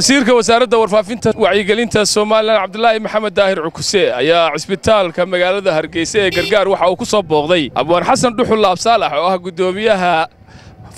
wasiirka wasaaradda warfaafinta wacyigelinta somalilan cabdulaahi maxamed daahir cukuse ayaa cisbitaalka magaalada hargeysa ee gargaar waxa uu ku soo booqday abwaan xasan dhuxul laabsaalax oo ah guddoomiyaha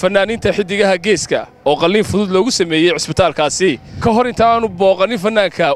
fanaaniinta xiddigaha geeska oo qalliin fudud loogu sameeyey cisbitaalkaasi. Ka hor intaanu booqanin fanaanka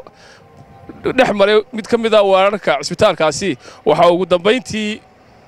dhex maray mid ka mid a weerarka cisbitaalkaasi waxaa ugu dambayntii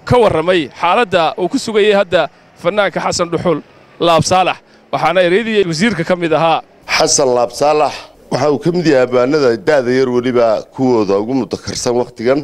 ka warramay xaaladda uu ku sugayey hadda fanaanka xasan dhuxul laabsaalax waxaana ereydii wasiirka ka mid ahaa xasan laabsaalax waxa uu ka mid yahay abwaanada da'da yar weliba kuwooda ugu mudakarsan wakhtigan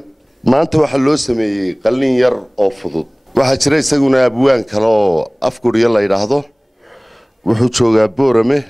maanta waxaa loo sameeyey qallin yar oo fudud. Waxaa jira isaguna abwaan kale oo afguryo la yidhaahdo. Wuxuu joogaa boorame.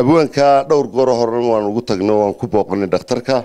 Abwaankaa dhowr gooro horena waan ugu tagnay waan ku booqanay dhakhtarka.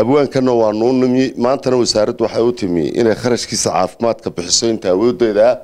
Abwaankana waanu u nimi. Maantana wasaaraddu waxay u timi inay kharashkiisa caafimaadka bixiso inta awooddeeda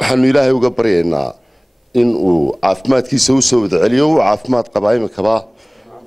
waxaanu ilaahay uga baryaynaa in uu caafimaadkiisa u soo wada celiyo uu caafimaad qabaa iminkaba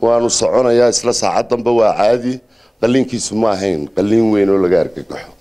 waanu soconayaa isla saacaddanba waa caadi. Qalliinkiisu ma ahayn qalliin weyn oo laga argagaxo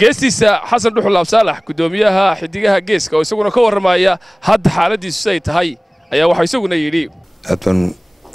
geestiisa xasan dhuxul laabsaalax guddoomiyaha xiddigaha geeska oo isaguna ka warramaya hadda xaaladdiisu siday tahay ayaa waxaa isaguna yidhi. Aad baan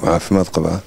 caafimaad qabaa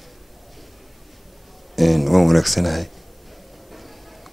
waan wanaagsanahay.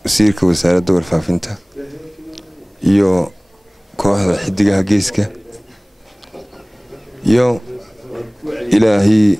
Wasiirka wasaaradda warfaafinta iyo kooxda xiddigaha geeska iyo ilaahii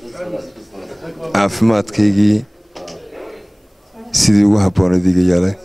caafimaadkaygii sidii ugu habboonad iga yeelay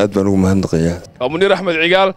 aad baan ugu mahadnaqayaa. Waa muniir axmed cigaal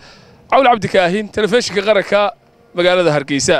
cawl cabdikaahin telefishinka qaranka magaalada hargeysa